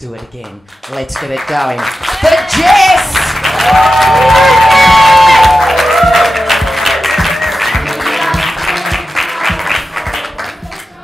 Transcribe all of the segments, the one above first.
do it again. Let's get it going. Jess!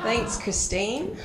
Thanks, Christine.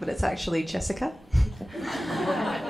But it's actually Jessica.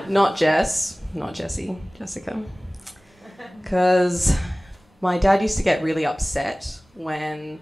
not Jess, not Jessie, Jessica. Because my dad used to get really upset when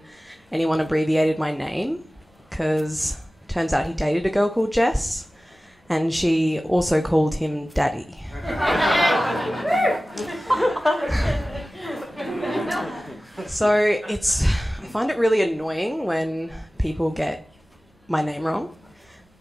anyone abbreviated my name, because turns out he dated a girl called Jess, and she also called him Daddy. so it's, I find it really annoying when people get my name wrong.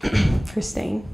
Christine.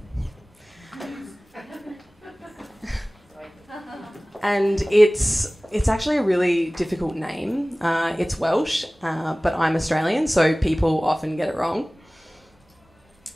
and it's it's actually a really difficult name. Uh, it's Welsh, uh, but I'm Australian, so people often get it wrong.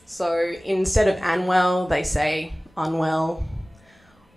So instead of Anwyl, they say unwell,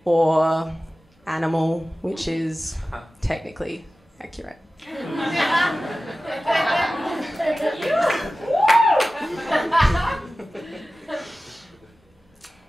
or animal, which is technically accurate.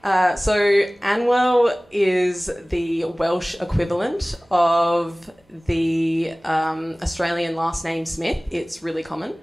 Uh, so Anwyl is the Welsh equivalent of the um, Australian last name Smith. It's really common.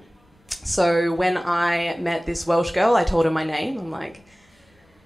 So when I met this Welsh girl, I told her my name. I'm like,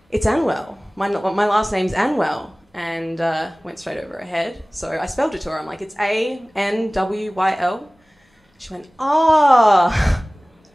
it's Anwyl. My, my last name's Anwyl. And uh, went straight over her head. So I spelled it to her. I'm like, it's A N W Y L. She went, ah,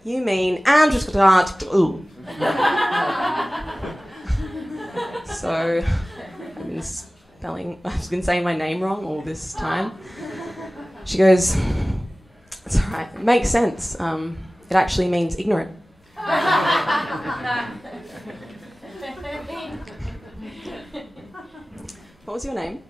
you mean Andrew. So I've been spelling, I've been saying my name wrong all this time. She goes, It's all right, it makes sense. Um, it actually means ignorant. what was your name?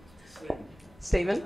Stephen.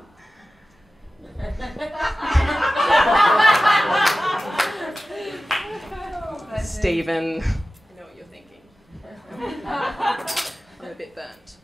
Stephen. I know what you're thinking. I'm a bit burnt.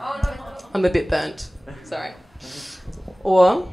Oh, no, I'm a bit burnt. Sorry. Or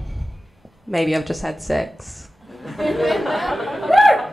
maybe I've just had sex.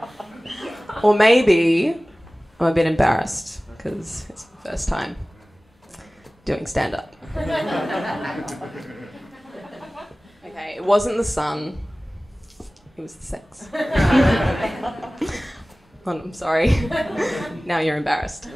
or maybe I'm a bit embarrassed because it's the first time doing stand up. okay, it wasn't the sun, it was the sex. Oh, I'm sorry. now you're embarrassed.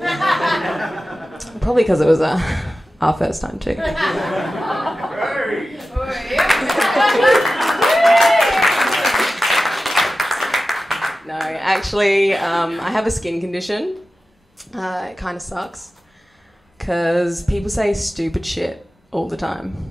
Probably because it was uh, our first time too. no, actually, um, I have a skin condition. Uh, it kind of sucks because people say stupid shit all the time.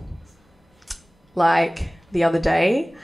Like the other day,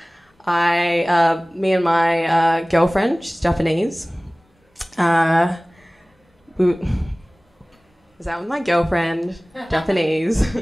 I, uh, me and my uh, girlfriend, she's Japanese, uh, we was out with my girlfriend, Japanese,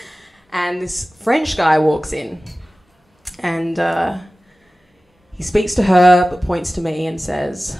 and this French guy walks in, and uh, he speaks to her but points to me and says,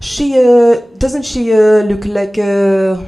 "She uh, doesn't she uh, look like a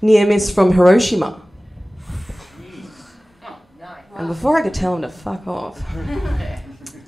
near miss from Hiroshima?" And before I could tell him to fuck off,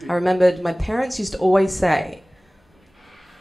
I remembered my parents used to always say,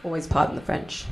always pardon the French.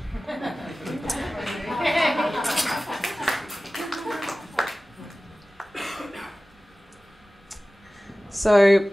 so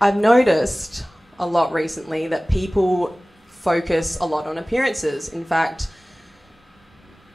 I've noticed a lot recently that people focus a lot on appearances. In fact,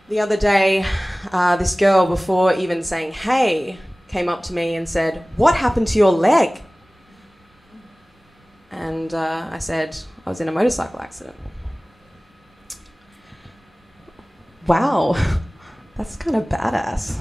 the other day, uh, this girl, before even saying hey, came up to me and said, What happened to your leg? And uh, I said, I was in a motorcycle accident. Wow, that's kind of badass.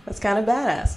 that's kind of badass.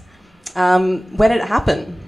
Um, when did it happen?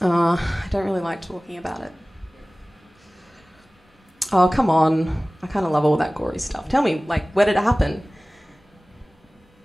Uh, I don't really like talking about it. Oh, come on. I kind of love all that gory stuff. Tell me, like, where did it happen?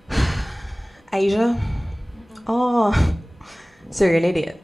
Asia? Oh, so you're an idiot.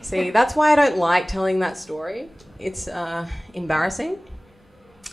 See, that's why I don't like telling that story. It's uh, embarrassing.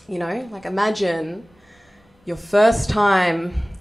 You know, like imagine your first time.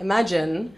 Imagine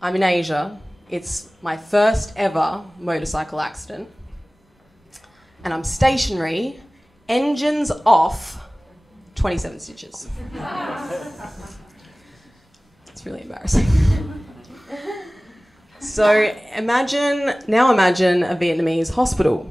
I'm in Asia. It's my first ever motorcycle accident. and I'm stationary, engines off, 27 stitches. it's really embarrassing. so imagine, now imagine a Vietnamese hospital.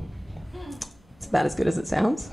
It's about as good as it sounds.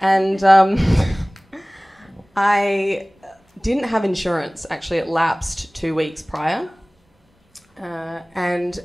And um, I didn't have insurance. Actually, it lapsed two weeks prior, uh, and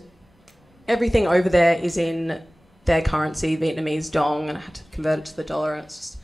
everything over there is in their currency, Vietnamese dong, and I had to convert it to the dollar. And, it's just,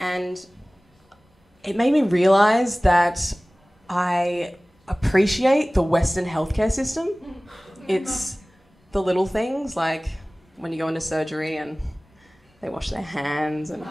and it made me realize that I appreciate the Western healthcare system. It's the little things like when you go into surgery and they wash their hands and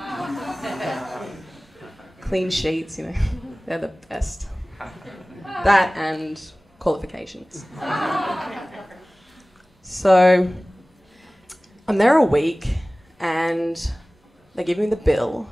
clean sheets, you know, they're the best. That and qualifications. So I'm there a week and they give me the bill.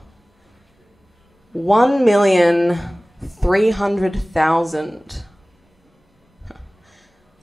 One million three hundred thousand.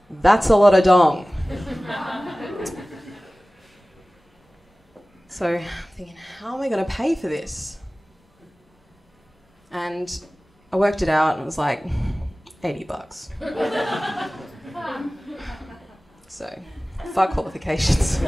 That's a lot of dong. So I'm thinking, how am I going to pay for this? And I worked it out and it was like 80 bucks. so, fuck qualifications.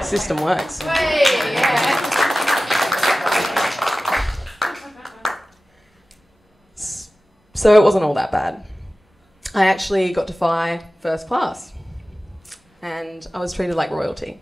System works. So it wasn't all that bad. I actually got to fly first class and I was treated like royalty.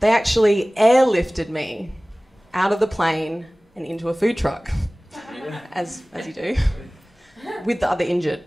They actually airlifted me out of the plane and into a food truck, as, as you do, with the other injured.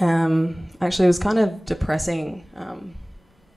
Um, actually, it was kind of depressing. Um,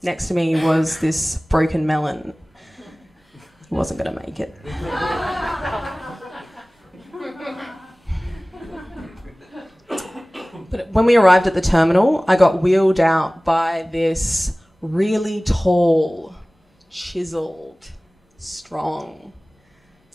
next to me was this broken melon. He wasn't going to make it. But when we arrived at the terminal, I got wheeled out by this really tall, chiseled, strong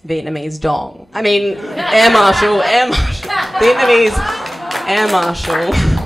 Vietnamese dong. I mean, air marshal, air marshal, Vietnamese air marshal.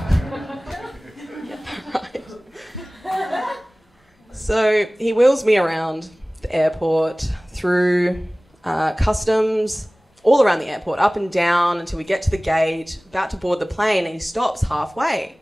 So he wheels me around the airport through uh, customs, all around the airport, up and down until we get to the gate, about to board the plane, and he stops halfway.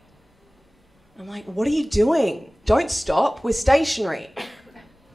I'm like, what are you doing? Don't stop. We're stationary.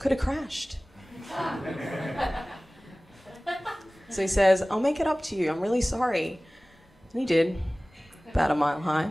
Could have crashed. so he says, I'll make it up to you. I'm really sorry. And he did, about a mile high.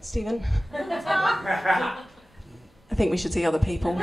Stephen. I think we should see other people.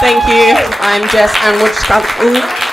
Thank you. I'm Jess and